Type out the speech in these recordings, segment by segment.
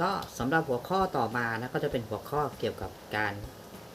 ก็สำหรับหัวข้อต่อมานะก็จะเป็นหัวข้อเกี่ยวกับการ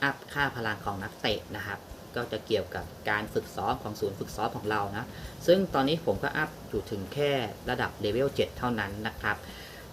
อัพค่าพลังของนักเตะนะครับ ก็จะเกี่ยวกับการฝึกซ้อมของศูนย์ฝึกซ้อมของเรานะ ซึ่งตอนนี้ผมก็อัพอยู่ถึงแค่ระดับเลเวล7เท่านั้นนะครับ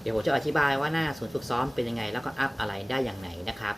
เดี๋ยวผมจะอธิบายว่าหน้าศูนย์ฝึกซ้อมเป็นยังไง แล้วก็อัพอะไรได้อย่างไหนนะครับ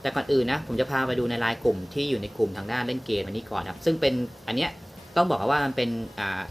แต่ก่อนอื่นนะผมจะพาไปดูในไลน์กลุ่มที่อยู่ในกลุ่มทางด้านเล่นเกมอันนี้ก่อนครับ ซึ่งเป็นอันเนี้ยต้องบอกว่ามันเป็นอ่า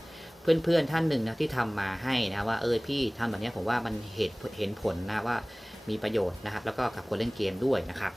เพื่อนๆท่านหนึ่งนะที่ทำมาให้นะว่าเออพี่ทำแบบนี้ผมว่ามันเห็นเห็นผลนะว่ามีประโยชน์นะครับ แล้วก็กับคนเล่นเกมด้วยนะครับ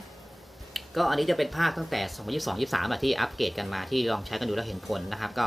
ก็อันนี้จะเป็นภาคตั้งแต่ 2022 23อะที่อัปเกรดกันมาที่ลองใช้กันดูแล้วเห็นผลนะครับ ก็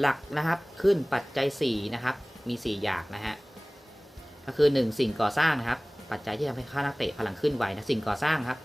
หลักนะครับขึ้นปัจจัย 4 นะครับ มี 4 อย่างนะฮะก็คือ 1 สิ่งก่อสร้างนะครับ ปัจจัยที่ทำให้ค่านักเตะพลังขึ้นไวนะสิ่งก่อสร้างครับ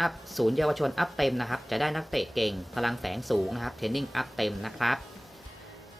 อัพศูนย์เยาวชนอัพเต็มนะครับ จะได้นักเตะเก่ง พลังแฝงสูงนะครับเทรนนิ่งอัพเต็มนะครับ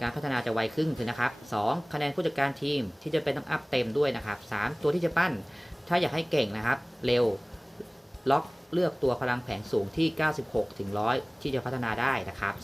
การพัฒนาจะไวขึ้นเลยนะครับ 2 คะแนนผู้จัดการทีมที่จะเป็นต้องอัพเต็มด้วยนะครับ 3 ตัวที่จะปั้น ถ้าอยากให้เก่งนะครับ เร็วล็อกเลือกตัวพลังแผงสูงที่ 96ถึง100 ที่จะพัฒนาได้นะครับ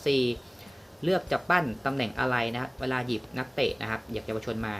4 เลือกจะปั้นตำแหน่งอะไรนะครับเวลาหยิบนักเตะนะครับ อยากเยาวชนมา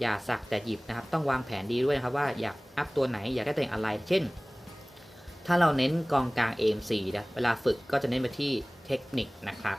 อย่าสักแต่หยิบนะครับ ต้องวางแผนดีด้วยนะครับว่าอยากอัพตัวไหนอยากได้ตำแหน่งอะไร เช่น ถ้าเราเน้นกองกลาง AM4 นะเวลาฝึกก็จะเน้นไปที่เทคนิคนะครับ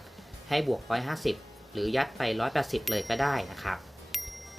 ให้บวก150 หรือยัดไป 180 เลยก็ได้นะครับ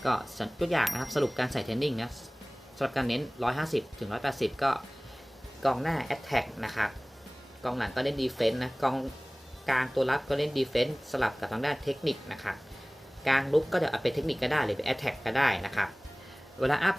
ก็ตัวอย่างนะครับสรุปการใส่เทนนิ่งนะสำหรับการเน้น 150 ถึง 180 ก็กองหน้า Attack นะครับกองหลังก็เล่น Defense นะกองกลางตัวรับก็เล่น Defense สลับกับทางด้านเทคนิคนะครับกลางลุกก็จะเอาเป็นเทคนิคก็ได้หรือเป็น Attack ก็ได้นะครับ เวลาอัพ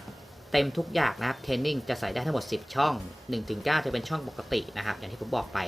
เต็มทุกอย่างนะครับเทรนนิ่งจะใส่ได้ทั้งหมด 10 ช่อง 1-9 จะเป็นช่องปกตินะครับ อย่างที่ผมบอกไป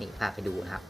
นี่พาไปดูนะครับ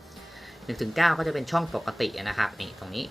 1-9ก็จะเป็นช่องปกตินะครับนี่ตรงนี้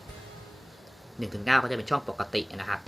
1-9ก็จะเป็นช่องปกตินะครับ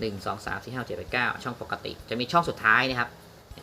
1 2 3 4 5 7 8 9 ช่องปกติ จะมีช่องสุดท้ายนะครับ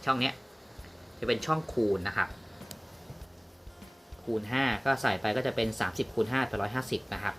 ช่องเนี้ยจะเป็นช่องคูณนะครับ คูณ 5 ก็ใส่ไปก็จะเป็น 30คูณ5เป็น150 นะครับ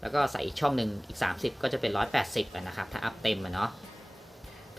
แล้วก็ใส่อีกช่องหนึ่งอีก 30 ก็จะเป็น 180นะครับ ถ้าอัพเต็มอะเนาะ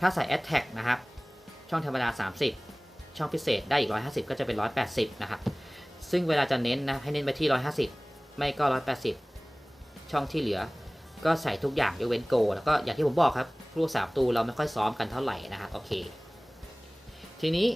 ถ้าใส่ Attack นะครับ ช่องธรรมดา 30 ช่องพิเศษได้อีก 150 ก็จะเป็น 180 นะครับ ซึ่งเวลาจะเน้นนะให้เน้นไปที่ 150 ไม่ก็ 180 ช่องที่เหลือ ก็ใส่ทุกอย่างยกเว้นโก แล้วก็อย่างที่ผมบอกครับผู้สาประตูเราไม่ค่อยซ้อมกันเท่าไหร่นะครับโอเค ทีนี้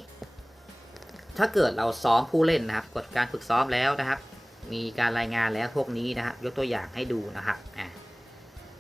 ถ้าเกิดเราซ้อมผู้เล่นนะครับกดการฝึกซ้อมแล้วนะครับ มีการรายงานแล้วพวกนี้นะครับยกตัวอย่างให้ดูนะครับอะ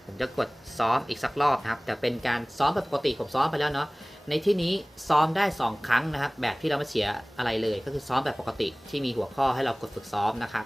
ผมจะกดซ้อมอีกสักรอบนะครับ แต่เป็นการซ้อมแบบปกติผมซ้อมไปแล้วเนาะ ในที่นี้ซ้อมได้ 2 ครั้งนะครับ แบบที่เราไม่เสียอะไรเลย ก็คือซ้อมแบบปกติที่มีหัวข้อให้เรากดฝึกซ้อมนะครับ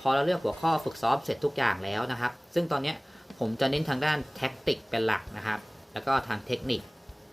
พอเราเลือกหัวข้อฝึกซ้อมเสร็จทุกอย่างแล้วนะครับ ซึ่งตอนนี้ผมจะเน้นทางด้านแท็กติกเป็นหลักนะครับ แล้วก็ทางเทคนิค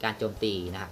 การโจมตีนะครับ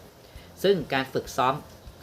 ซึ่งการฝึกซ้อม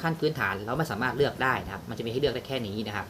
ขั้นพื้นฐานเราไม่สามารถเลือกได้นะครับ มันจะมีให้เลือกได้แค่นี้นะครับ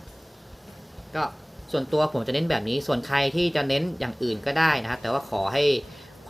ก็ส่วนตัวผมจะเน้นแบบนี้ ส่วนใครที่จะเน้นอย่างอื่นก็ได้นะครับแต่ว่าขอให้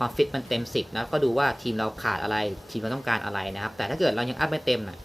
ความฟิตมันเต็ม 10 นะก็ดูว่าทีมเราขาดอะไร ทีมเราต้องการอะไรนะครับ แต่ถ้าเกิดเรายังอัพไม่เต็มนะ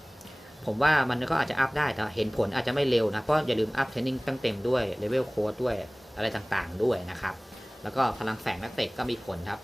ผมว่ามันก็อาจจะอัพได้แต่เห็นผลอาจจะไม่เร็วนะเพราะอย่าลืมอัพเทรนนิ่งตั้งเต็มด้วยเลเวลโค้ดด้วยอะไรต่างๆด้วยนะครับ แล้วก็พลังแฝงนักเตะก็มีผลครับ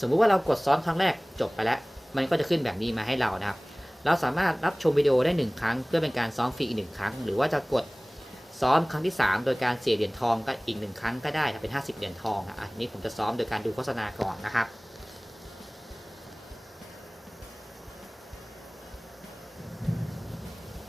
สมมุติว่าเรากดซ้อมครั้งแรกจบไปแล้ว มันก็จะขึ้นแบบนี้มาให้เรานะครับ เราสามารถรับชมวิดีโอได้ 1 ครั้ง เพื่อเป็นการซ้อมฟรีอีกหนึ่งครั้ง หรือว่าจะกด ซ้อมครั้งที่ 3 โดยการเสียเหรียญทองก็อีกหนึ่งครั้งก็ได้ถ้าเป็น 50 เหรียญทองอะอันนี้ผมจะซ้อมโดยการดูโฆษณาก่อนนะครับ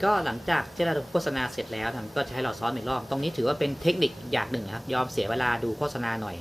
ก็หลังจากที่เราดูโฆษณาเสร็จแล้วมันก็จะให้เราซ้อมอีกรอบ ตรงนี้ถือว่าเป็นเทคนิคอย่างหนึ่งครับ ยอมเสียเวลาดูโฆษณาหน่อย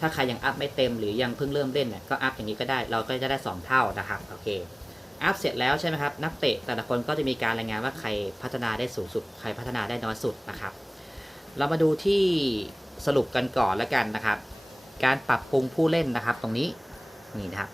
ถ้าใครยังอัพไม่เต็มหรือยังเพิ่งเริ่มเล่นเนี่ยก็อัพอย่างนี้ก็ได้ เราก็จะได้ 2 เท่านะครับ โอเค อัพเสร็จแล้วใช่ไหมครับ นักเตะแต่ละคนก็จะมีการรายงานว่าใครพัฒนาได้สูงสุด ใครพัฒนาได้น้อยสุดนะครับ เรามาดูที่สรุปกันก่อนแล้วกันนะครับ การปรับปรุงผู้เล่นนะครับ ตรงนี้นี่นะครับ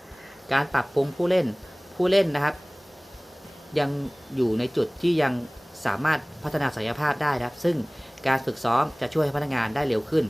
การปรับปรุงผู้เล่นผู้เล่นนะครับ ยังอยู่ในจุดที่ยังสามารถพัฒนาศักยภาพได้นะครับ ซึ่งการฝึกซ้อมจะช่วยให้พนักงานได้เร็วขึ้น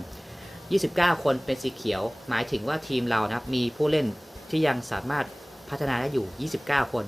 29 คนเป็นสีเขียว หมายถึงว่าทีมเรานะครับ มีผู้เล่นที่ยังสามารถ พัฒนาได้อยู่ 29 คน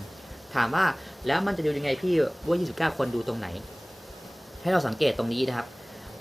ถามว่าแล้วมันจะดูยังไงพี่ว่า 29 คนดูตรงไหน ให้เราสังเกตตรงนี้นะครับ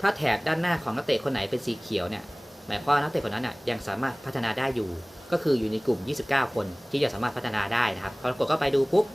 ถ้าแถบด้านหน้าของนักเตะคนไหนเป็นสีเขียวเนี่ยหมายความว่านักเตะคนนั้นน่ะยังสามารถพัฒนาได้อยู่ ก็คืออยู่ในกลุ่ม 29 คนที่จะสามารถพัฒนาได้นะครับพอกดเข้าไปดูปุ๊บ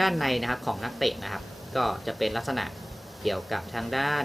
ด้านในนะครับของนักเตะนะครับ ก็จะเป็นลักษณะเกี่ยวกับทางด้าน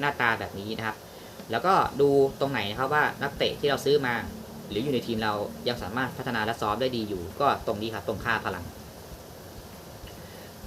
หน้าตาแบบนี้นะครับ แล้วก็ดูตรงไหนนะครับว่านักเตะที่เราซื้อมา หรืออยู่ในทีมเรายังสามารถพัฒนาและซ้อมได้ดีอยู่ ก็ตรงนี้ครับตรงค่าพลัง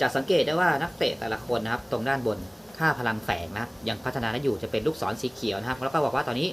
จะสังเกตได้ว่านักเตะแต่ละคนนะครับ ตรงด้านบนค่าพลังแฝงนะครับยังพัฒนาได้อยู่จะเป็นลูกศรสีเขียวนะครับ แล้วก็บอกว่าตอนนี้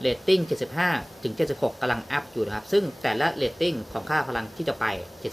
เรตติ้ง 75 ถึง 76กำลังอัพอยู่นะครับ ซึ่งแต่ละเรตติ้งของค่าพลังที่จะไป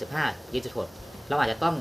75 76 เราอาจจะต้อง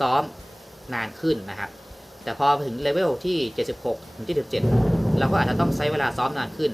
ซ้อมนานขึ้นนะครับ แต่พอถึงเลเวลที่ 76 ถึง 77 เราก็อาจจะต้องใช้เวลาซ้อมนานขึ้น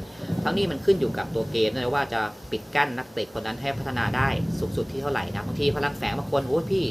ทั้งนี้มันขึ้นอยู่กับตัวเกมนะว่าจะปิดกั้นนักเตะคนนั้นให้พัฒนาได้สูงสุดที่เท่าไหร่นะบางทีพลังแฝงบางคนโอ้พี่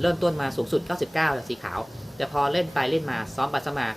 เริ่มต้นมาสูงสุด 99แล้วสีขาว แต่พอเล่นไปเล่นมาซ้อมไปซ้อมมา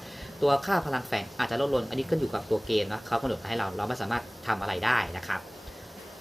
ตัวค่าพลังแฝงอาจจะลดลง อันนี้ขึ้นอยู่กับตัวเกมนะเขากำหนดมาให้เรา เราไม่สามารถทำอะไรได้นะครับ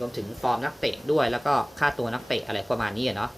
รวมถึงฟอร์มนักเตะด้วยแล้วก็ค่าตัวนักเตะอะไรประมาณนี้เนาะ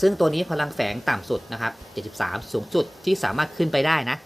ซึ่งตัวนี้พลังแฝงต่ำสุดนะครับ 73 สูงสุดที่สามารถขึ้นไปได้นะ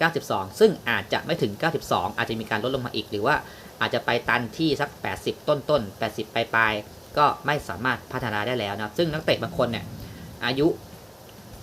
92 ซึ่งอาจจะไม่ถึง 92 อาจจะมีการลดลงมาอีก หรือว่าอาจจะไปตันที่สัก 80 ต้นต้นๆ80 ปลายปลายๆก็ไม่สามารถพัฒนาได้แล้วนะครับ ซึ่งนักเตะบางคนเนี่ยอายุ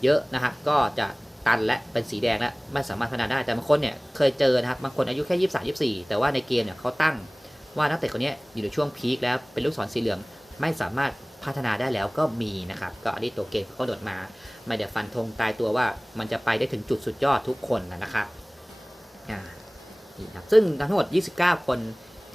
เยอะนะครับ ก็จะตันและเป็นสีแดงและไม่สามารถพัฒนาได้ แต่บางคนเนี่ยเคยเจอนะครับ บางคนอายุแค่ 23 24 แต่ว่าในเกมเนี่ยเขาตั้งว่านักเตะคนนี้อยู่ในช่วงพีคแล้วเป็นลูกศรสีเหลืองไม่สามารถ พัฒนาได้แล้วก็มีนะครับ ก็อันนี้ตัวเกมเขาโดดมา ไม่ได้ฟันธงตายตัวว่ามันจะไปได้ถึงจุดสุดยอดทุกคนนะครับอ่านี่ครับซึ่งทั้งหมด 29 คน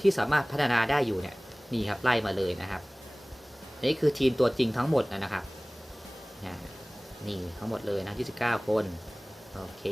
ที่สามารถพัฒนาได้อยู่เนี่ยนี่ครับไล่มาเลยนะครับนี่คือทีมตัวจริงทั้งหมดนะครับนี่ทั้งหมดเลยนะ29 คนโอเค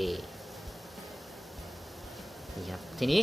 นี่ครับทีนี้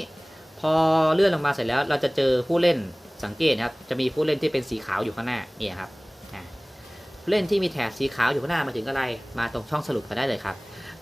พอเลื่อนลงมาเสร็จแล้วเราจะเจอผู้เล่น สังเกตนะครับจะมีผู้เล่นที่เป็นสีขาวอยู่ข้างหน้าเนี่ยครับผู้เล่นที่มีแถบสีขาวอยู่ข้างหน้ามาถึงอะไรมาตรงช่องสรุปกันได้เลยครับ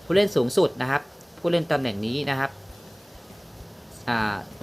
ผู้เล่นสูงสุดนะครับ ผู้เล่นตำแหน่งนี้นะครับ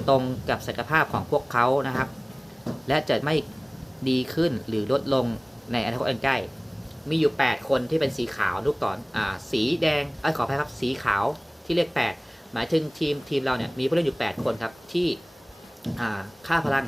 ตรงกับศักยภาพของพวกเขานะครับ และจะไม่ดีขึ้นหรือลดลงในอนาคตอันใกล้ มีอยู่ 8 คนที่เป็นสีขาวลูกศรอ่าสีแดงเอ้ขออภัยครับสีขาวที่เลข8หมายถึงทีมทีมเราเนี่ยมีผู้เล่นอยู่ 8 คนครับที่ค่าพลัง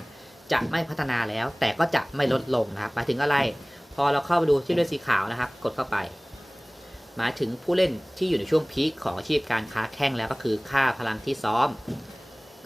จะไม่พัฒนาแล้ว แต่ก็จะไม่ลดลงนะครับหมายถึงอะไร พอเราเข้าไปดูที่เล่นสีขาวนะครับ กดเข้าไปหมายถึงผู้เล่นที่อยู่ในช่วงพีคของอาชีพการค้าแข่งแล้วก็คือค่าพลังที่ซ้อม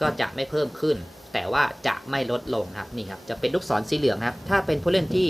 ก็จะไม่เพิ่มขึ้น แต่ว่าจะไม่ลดลงนะครับนี่ครับจะเป็นลูกศรสีเหลืองครับ ถ้าเป็นผู้เล่นที่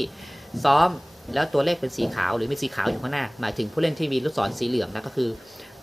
ซ้อมแล้วตัวเลขเป็นสีขาวหรือมีสีขาวอยู่ข้างหน้า หมายถึงผู้เล่นที่มีลูกศรสีเหลืองนะก็คือ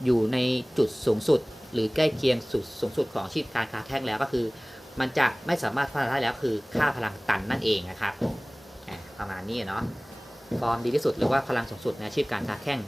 อยู่ในจุดสูงสุด หรือใกล้เคียงสุดสูงสุดของอาชีพการค้าแข่งแล้วก็คือ มันจะไม่สามารถพัฒนาได้แล้วคือค่าพลังตันนั่นเองนะครับประมาณนี้เนาะฟอร์มดีที่สุดหรือว่าพลังสูงสุดในอาชีพการค้าแข่ง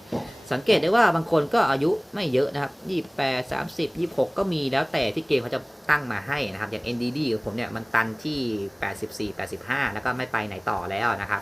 สังเกตได้ว่าบางคนก็อายุไม่เยอะนะครับยี่แปดสามสิบยี่หกก็มีแล้วแต่ที่เกมเขาจะตั้งมาให้นะครับ อย่าง NDD ของผมเนี่ยมันตันที่84 85แล้วก็ไม่ไปไหนต่อแล้วนะครับ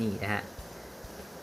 นี่นะฮะ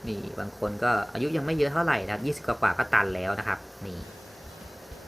นี่บางคนก็อายุยังไม่เยอะเท่าไหร่นะยี่สิบกว่าก็ตันแล้วนะครับ นี่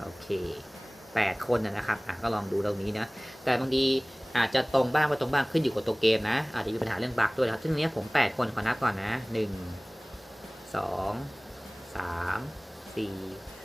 โอเค แปดคนนะครับอะก็ลองดูตรงนี้นะ แต่บางทีอาจจะตรงบ้างไม่ตรงบ้างขึ้นอยู่กับตัวเกมนะ อาจจะมีปัญหาเรื่องบั๊กด้วยครับซึ่งเนี้ยผมแปดคนขอนับก่อนนะหนึ่งสองสามสี่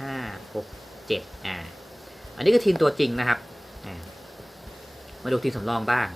ห้าหกเจ็ดอ่าอันนี้ก็ทีมตัวจริงนะครับอ่ามาดูทีมสำรองบ้าง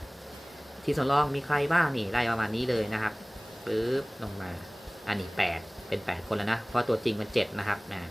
ทีมสำรองมีใครบ้างนี่ไล่ประมาณนี้เลยนะครับปึ๊บลงมาอันนี้แปดเป็นแปดคนแล้วนะ เพราะตัวจริงมันเจ็ดนะครับอ่า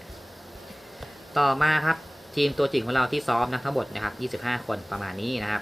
ต่อมาครับ ทีมตัวจริงของเราที่ซ้อมนะทั้งหมดนะครับยี่สิบห้าคนประมาณนี้นะครับ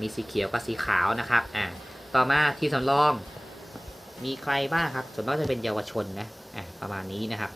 มีสีเขียวกับสีขาวนะครับอ่าต่อมาทีมสำรอง มีใครบ้างครับ ส่วนมากจะเป็นเยาวชนนะอะประมาณนี้นะครับ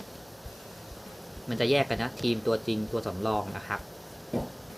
มันจะแยกกันนะทีมตัวจริงตัวสำรองนะครับ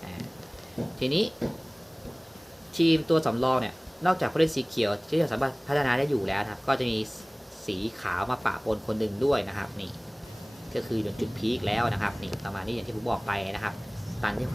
อ่าทีนี้ ทีมตัวสำรองเนี่ยนอกจากผู้เล่นสีเขียวที่จะสามารถพัฒนาได้อยู่แล้วนะครับ ก็จะมีสีขาวมาปะปนคนหนึ่งด้วยนะครับนี่ ก็คือจุดพีคแล้วนะครับนี่ประมาณนี้อย่างที่ผมบอกไปนะครับ ตันที่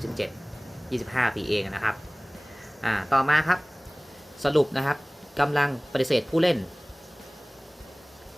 67 25 ปีเองนะครับอ่าต่อมาครับ สรุปนะครับกำลังปฏิเสธผู้เล่น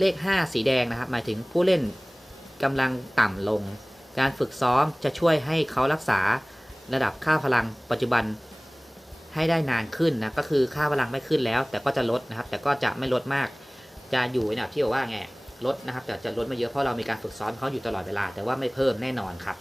เลข 5 สีแดงนะครับหมายถึงผู้เล่นกำลังต่ำลง การฝึกซ้อมจะช่วยให้เขารักษาระดับค่าพลังปัจจุบันให้ได้นานขึ้นนะก็คือค่าพลังไม่ขึ้นแล้ว แต่ก็จะลดนะครับ แต่ก็จะไม่ลดมากจะอยู่ในระดับที่บอกว่าไง ลดนะครับ แต่จะลดไม่เยอะเพราะเรามีการฝึกซ้อมเขาอยู่ตลอดเวลา แต่ว่าไม่เพิ่มแน่นอนครับ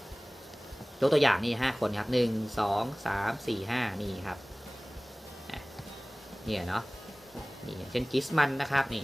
ยกตัวอย่างนี่ห้าคนครับหนึ่งสองสามสี่ห้านี่ครับเนี่ยเนาะนี่เช่นกิสมันนะครับนี่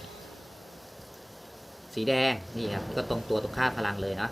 สีแดงนี่ครับก็ตรงตัวตรงค่าพลังเลยเนาะ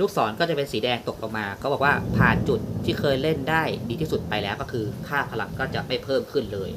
ลูกศรก็จะเป็นสีแดงตกลงมา ก็บอกว่าผ่านจุดที่เคยเล่นได้ดีที่สุดไปแล้วก็คือค่าพลังก็จะไม่เพิ่มขึ้นเลย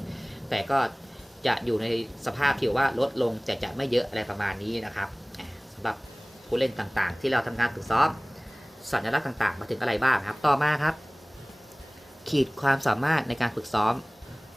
แต่ก็จะอยู่ในสภาพที่ว่าลดลงแต่จะไม่เยอะอะไรประมาณนี้นะครับ รับผู้เล่นต่างๆ ที่เราทำงานฝึกซ้อม สัญลักษณ์ต่างๆ มาถึงอะไรบ้างครับ ต่อมาครับ ขีดความสามารถในการฝึกซ้อม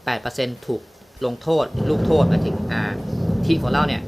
8%ถูกลงโทษลูกโทษมาถึงอ่าทีมของเราเนี่ย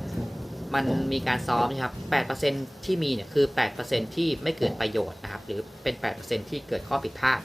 มันมีการซ้อมนะครับ 8%ที่มีเนี่ยคือ 8%ที่ไม่เกิดประโยชน์นะครับ หรือเป็น 8%ที่เกิดข้อผิดพลาด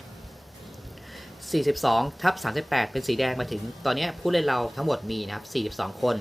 42 ทับ 38 เป็นสีแดงมาถึง ตอนนี้ผู้เล่นเราทั้งหมดมีนะครับ 42 คน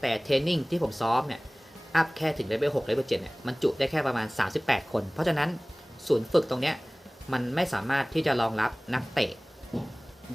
แต่เทรนนิ่งที่ผมซ้อมเนี่ย อัพแค่ถึงเลเวล6เลเวล7เนี่ยมันจุได้แค่ประมาณ 38 คน เพราะฉะนั้นศูนย์ฝึกตรงเนี้ยมันไม่สามารถที่จะรองรับนักเตะ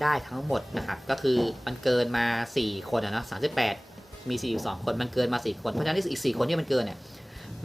ได้ทั้งหมดนะครับก็คือมันเกินมา 4 คนอะเนาะ38มี 42 คนมันเกินมา 4 คน เพราะฉะนั้นอีก 4 คนที่มันเกินเนี่ย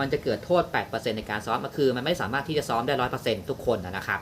มันจะเกิดโทษ 8%ในการซ้อมก็คือ มันไม่สามารถที่จะซ้อมได้ 100%ทุกคนนะครับ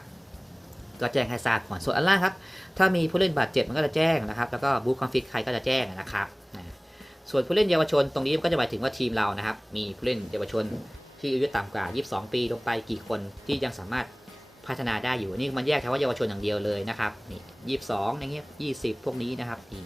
ก็แจ้งให้ทราบก่อนส่วนอันล่างครับ ถ้ามีผู้เล่นบาดเจ็บมันก็จะแจ้งนะครับ แล้วก็บูคอนฟิกใครก็จะแจ้งนะครับ ส่วนผู้เล่นเยาวชนตรงนี้ก็จะหมายถึงว่าทีมเรานะครับ มีผู้เล่นเยาวชนที่อายุต่ำกว่า 22 ปีลงไปกี่คนที่ยังสามารถพัฒนาได้อยู่นี่มันแยกแค่ว่าเยาวชนอย่างเดียวเลยนะครับนี่22อย่างเงี้ย20พวกนี้นะครับนี่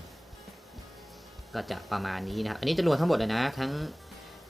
ก็จะประมาณนี้นะครับ อันนี้จะรวมทั้งหมดเลยนะ ทั้ง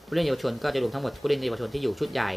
ผู้เล่นเยาวชนก็จะรวมทั้งหมดผู้เล่นเยาวชนที่อยู่ชุดใหญ่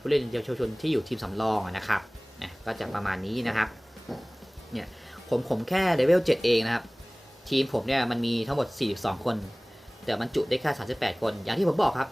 ผู้เล่นเยาวชนที่อยู่ทีมสำรองนะครับนะก็จะประมาณนี้นะครับ เนี่ยผมผมแค่เลเวล7เองนะครับ ทีมผมเนี่ยมันมีทั้งหมด 42 คน แต่มันจุได้แค่ 38 คน อย่างที่ผมบอกครับ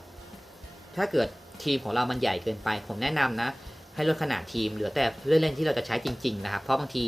ถ้าเกิดทีมของเรามันใหญ่เกินไป ผมแนะนำนะ ให้ลดขนาดทีมเหลือแต่เล่นเล่นที่เราจะใช้จริง ๆ นะครับ เพราะบางที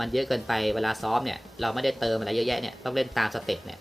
มันเยอะเกินไปเวลาซ้อมเนี่ยเราไม่ได้เติมอะไรเยอะแยะเนี่ยต้องเล่นตามสเต็ปเนี่ย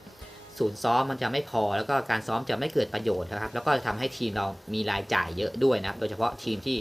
ศูนย์ซ้อมมันจะไม่พอแล้วก็การซ้อมจะไม่เกิดประโยชน์นะครับ แล้วก็จะทำให้ทีมเรามีรายจ่ายเยอะด้วยนะครับ โดยเฉพาะทีมที่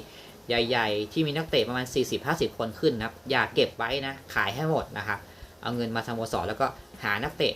ใหญ่ ๆ ที่มีนักเตะประมาณ 40-50 คนขึ้นนะครับ อย่าเก็บไว้นะขายให้หมดนะครับเอาเงินมาสโมสรแล้วก็หานักเตะ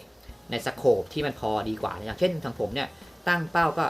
ในสโคปที่มันพอดีกว่าอย่างเช่นทางผมเนี่ยตั้งเป้าก็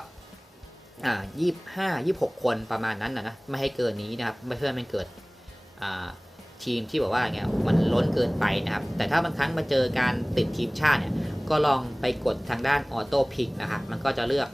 อ่ายี่ห้ายี่หกคนประมาณนั้นนะนะไม่ให้เกินนี้นะครับไม่เพื่อมันเกิดอ่าทีมที่บอกว่าอย่างเงี้ยมันล้นเกินไปนะครับ แต่ถ้าบางครั้งมาเจอการติดทีมชาติเนี่ยก็ลองไปกดทางด้านออโต้พิกนะครับมันก็จะเลือก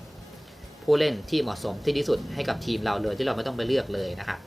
ผู้เล่นที่เหมาะสมที่ดีสุดให้กับทีมเราเลยที่เราไม่ต้องไปเลือกเลยนะครับ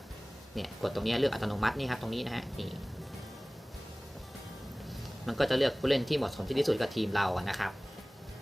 เนี่ยกดตรงนี้เลือกอัตโนมัตินี่ครับตรงนี้นะฮะนี่ มันก็จะเลือกผู้เล่นที่เหมาะสมที่ดีสุดกับทีมเรานะครับ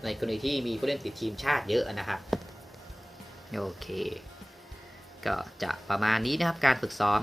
ในกรณีที่มีผู้เล่นติดทีมชาติเยอะนะครับโอเค ก็จะประมาณนี้นะครับการฝึกซ้อม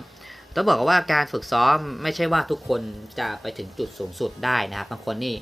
ต้องบอกว่าการฝึกซ้อมไม่ใช่ว่าทุกคนจะไปถึงจุดสูงสุดได้นะครับบางคนนี่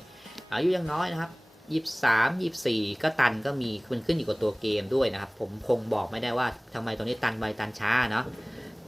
อายุยังน้อยนะครับยี่สามยี่สี่ก็ตันก็มีมันขึ้นอยู่กับตัวเกมด้วยนะครับ ผมคงบอกไม่ได้ว่าทำไมตรงนี้ตันไวตันช้าเนาะ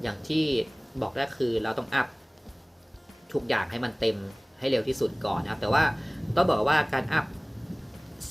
อย่างที่บอกได้คือเราต้องอัพทุกอย่างให้มันเต็ม ให้เร็วที่สุดก่อนนะครับแต่ว่าต้องบอกว่าการอัพ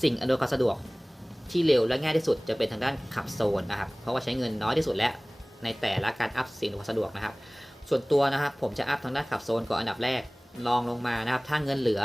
สิ่งอำนวยความสะดวกที่เร็วและง่ายที่สุดจะเป็นทางด้านขับโซนนะครับ เพราะว่าใช้เงินน้อยที่สุดและในแต่ละการอัพสิ่งอำนวยความสะดวกนะครับ ส่วนตัวนะครับผมจะอัพทางด้านขับโซนก่อนอันดับแรกลองลงมานะครับ ถ้าเงินเหลือ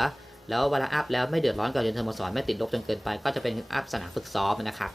แล้วเวลาอัพแล้วไม่เดือดร้อนกับเรียนสโมสรไม่ติดลบจนเกินไป ก็จะเป็นอัพสนามฝึกซ้อมนะครับ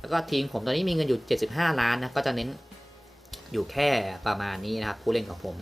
แล้วก็ทีมผมตอนนี้มีเงินอยู่ 75 ล้านนะก็จะเน้นอยู่แค่ประมาณนี้นะครับผู้เล่นของผม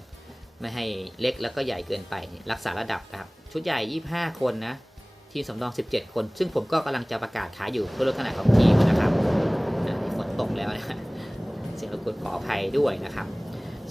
ไม่ให้เล็กแล้วก็ใหญ่เกินไปรักษาระดับครับ ชุดใหญ่ 25 คนนะ ทีมสำรอง 17 คน ซึ่งผมก็กำลังจะประกาศขายอยู่เพื่อลดขนาดของทีมนะครับฝนตกแล้วนะเสียงรบกวนขออภัยด้วยนะครับ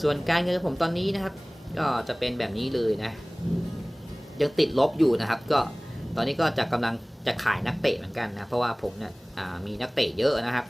ส่วนการเงินผมตอนนี้นะครับ ก็จะเป็นแบบนี้เลยนะ ยังติดลบอยู่นะครับ ก็ตอนนี้ก็จะกำลังจะขายนักเตะเหมือนกันนะเพราะว่าผมเนี่ยมีนักเตะเยอะนะครับ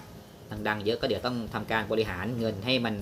ดังๆเยอะก็เดี๋ยวต้องทำการบริหารเงินให้มัน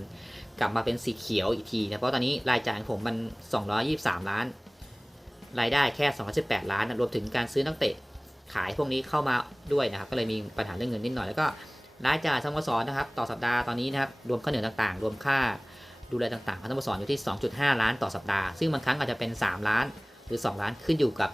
กลับมาเป็นสีเขียวอีกทีนะเพราะตอนนี้รายจ่ายของผมมัน 223 ล้าน รายได้แค่ 218 ล้านนะรวมถึงการซื้อนักเตะขายพวกนี้เข้ามาด้วยนะครับ ก็เลยมีปัญหาเรื่องเงินนิดหน่อยแล้วก็รายจ่ายสโมสรนะครับ ต่อสัปดาห์ตอนนี้นะครับรวมข้าเหนียต่างๆ รวมค่าดูแลต่างๆของสโมสรอยู่ที่ 2.5 ล้านต่อสัปดาห์ ซึ่งบางครั้งอาจจะเป็น 3 ล้านหรือ 2 ล้านขึ้นอยู่กับ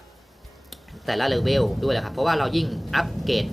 แต่ละเลเวลด้วยนะครับเพราะว่าเรายิ่งอัปเกรด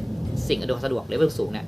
สิ่งอำนวยความสะดวกเลเวลสูงเนี่ย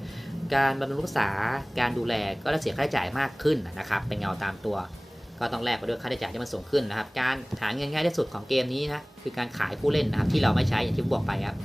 การบำรุงรักษาการดูแลก็จะเสียค่าใช้จ่ายมากขึ้นนะครับ เป็นเงาตามตัว ก็ต้องแลกไปด้วยค่าใช้จ่ายที่มันสูงขึ้นนะครับ การหาเงินง่ายที่สุดของเกมนี้นะคือการขายผู้เล่นนะครับ ที่เราไม่ใช้อย่างที่ผมบอกไปครับ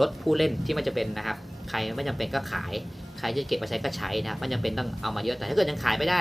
ลดผู้เล่นที่มันจะเป็นนะครับ ใครไม่จำเป็นก็ขาย ใครจะเก็บมาใช้ก็ใช้นะครับไม่จำเป็นต้องเอามาเยอะแต่ถ้าเกิดยังขายไม่ได้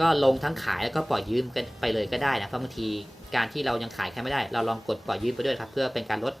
ก็ลงทั้งขายแล้วก็ปล่อยยืมกันไปเลยก็ได้นะเพราะบางทีการที่เรายังขายแค่ไม่ได้ เราลองกดปล่อยยืมไปด้วยครับ เพื่อเป็นการลด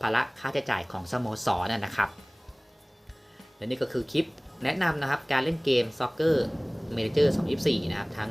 ภาระค่าใช้จ่ายของสโมสรนะครับ และนี่ก็คือคลิปแนะนำนะครับการเล่นเกมซ็อกเกอร์เมเจอร์2024 นะครับ ทั้ง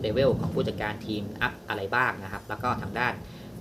เลเวลของผู้จัดการทีมอัพอะไรบ้างนะครับ แล้วก็ทางด้าน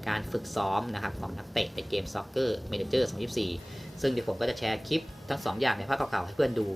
การฝึกซ้อมนะครับของนักเตะในเกมซ็อกเกอร์เมเจอร์2024 ซึ่งเดี๋ยวผมก็จะแชร์คลิปทั้ง 2 อย่างในภาพเก่าๆให้เพื่อนดู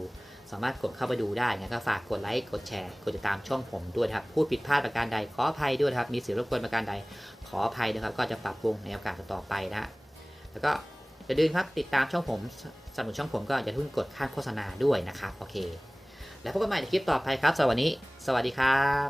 สามารถกดเข้าไปดูได้งั้นก็ฝากกดไลค์ กดแชร์ กดติดตามช่องผมด้วยครับ พูดผิดพลาดประการใดขออภัยด้วยครับ มีเสียงรบกวนประการใดขออภัยนะครับ ก็จะปรับปรุงในโอกาสต่อไปนะ แล้วก็อย่าลืมครับติดตามช่องผม สนับสนุนช่องผมก็อย่าเพิ่งกดข้ามโฆษณาด้วยนะครับโอเค แล้วพบกันใหม่ในคลิปต่อไปครับสวัสดีสวัสดีครับ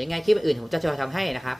ยังไงคลิปอื่นผมจะจะทำให้นะครับ